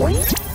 What?